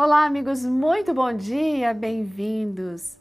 Olá, amigos, muito bom dia, bem-vindos.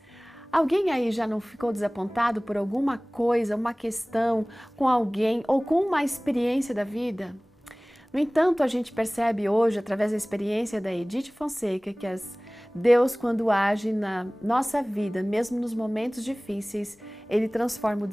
Alguém aí já não ficou desapontado por alguma coisa, uma questão com alguém ou com uma experiência da vida? No entanto, a gente percebe hoje, através da experiência da Edith Fonseca, que as, Deus, quando age na nossa vida, mesmo nos momentos difíceis, ele transforma o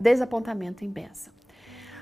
desapontamento em bênção.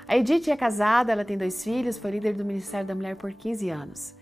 A Edith é casada, ela tem dois filhos, foi líder do Ministério da Mulher por 15 anos.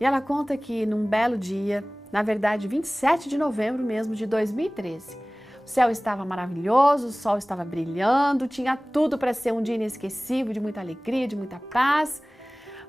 E ela conta que num belo dia, na verdade 27 de novembro mesmo de 2013, o céu estava maravilhoso, o sol estava brilhando, tinha tudo para ser um dia inesquecível, de muita alegria, de muita paz.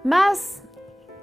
Mas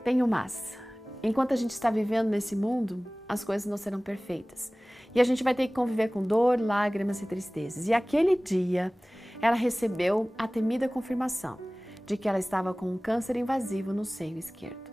tem o mas. Enquanto a gente está vivendo nesse mundo, as coisas não serão perfeitas. E a gente vai ter que conviver com dor, lágrimas e tristezas. E aquele dia, ela recebeu a temida confirmação de que ela estava com um câncer invasivo no seio esquerdo.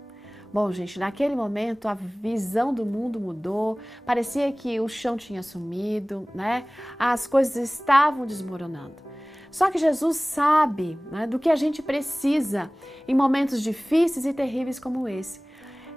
Bom, gente, naquele momento a visão do mundo mudou, parecia que o chão tinha sumido, né? As coisas estavam desmoronando. Só que Jesus sabe né, do que a gente precisa em momentos difíceis e terríveis como esse.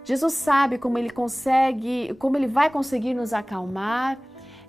Jesus sabe como ele consegue, como ele vai conseguir nos acalmar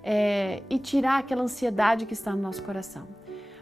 é, e tirar aquela ansiedade que está no nosso coração.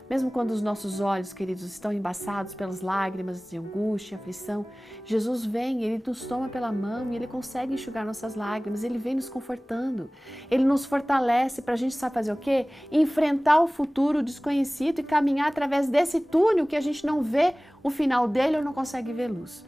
Mesmo quando os nossos olhos, queridos, estão embaçados pelas lágrimas de angústia, aflição, Jesus vem, ele nos toma pela mão e ele consegue enxugar nossas lágrimas, ele vem nos confortando, ele nos fortalece para a gente sabe fazer o quê? Enfrentar o futuro desconhecido e caminhar através desse túnel que a gente não vê o final dele ou não consegue ver luz.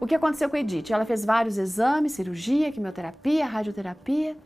O que aconteceu com a Edith? Ela fez vários exames, cirurgia, quimioterapia, radioterapia,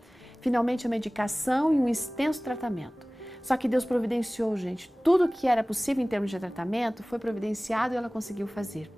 finalmente a medicação e um extenso tratamento. Só que Deus providenciou, gente. Tudo que era possível em termos de tratamento foi providenciado e ela conseguiu fazer.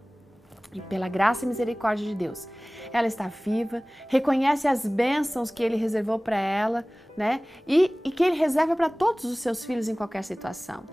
E pela graça e misericórdia de Deus, ela está viva, reconhece as bênçãos que Ele reservou para ela, né? E, e que Ele reserva para todos os seus filhos em qualquer situação.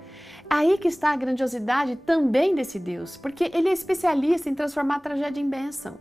Aí que está a grandiosidade também desse Deus, porque Ele é especialista em transformar a tragédia em bênção.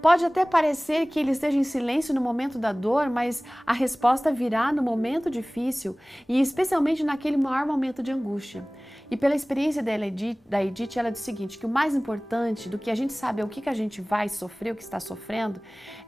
Pode até parecer que ele esteja em silêncio no momento da dor, mas a resposta virá no momento difícil e especialmente naquele maior momento de angústia. E pela experiência Edith, da Edith, ela diz o seguinte, que o mais importante do que a gente saber o que, que a gente vai sofrer, o que está sofrendo,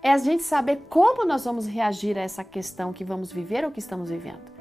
é a gente saber como nós vamos reagir a essa questão que vamos viver ou que estamos vivendo.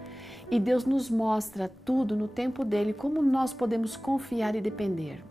E Deus nos mostra tudo no tempo dele, como nós podemos confiar e depender.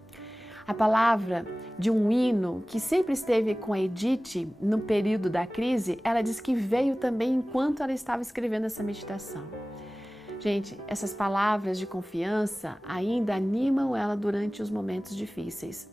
A palavra de um hino que sempre esteve com a Edith no período da crise, ela diz que veio também enquanto ela estava escrevendo essa meditação. Gente, essas palavras de confiança ainda animam ela durante os momentos difíceis,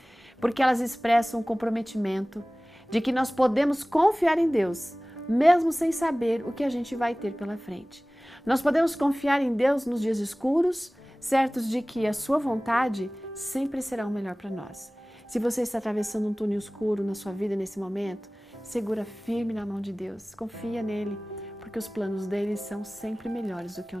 porque elas expressam um comprometimento de que nós podemos confiar em Deus, mesmo sem saber o que a gente vai ter pela frente. Nós podemos confiar em Deus nos dias escuros, certos de que a sua vontade sempre será o melhor para nós. Se você está atravessando um túnel escuro na sua vida nesse momento, segura firme na mão de Deus, confia nele, porque os planos dele são sempre melhores do que o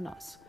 nosso.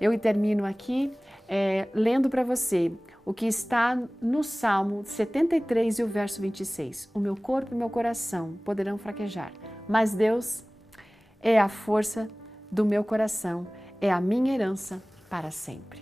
Eu termino aqui é, lendo para você o que está no Salmo 73 e o verso 26. O meu corpo e meu coração poderão fraquejar, mas Deus é a força do meu coração, é a minha herança para sempre.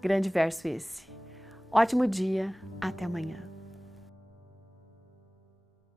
Grande verso esse. Ótimo dia, até amanhã.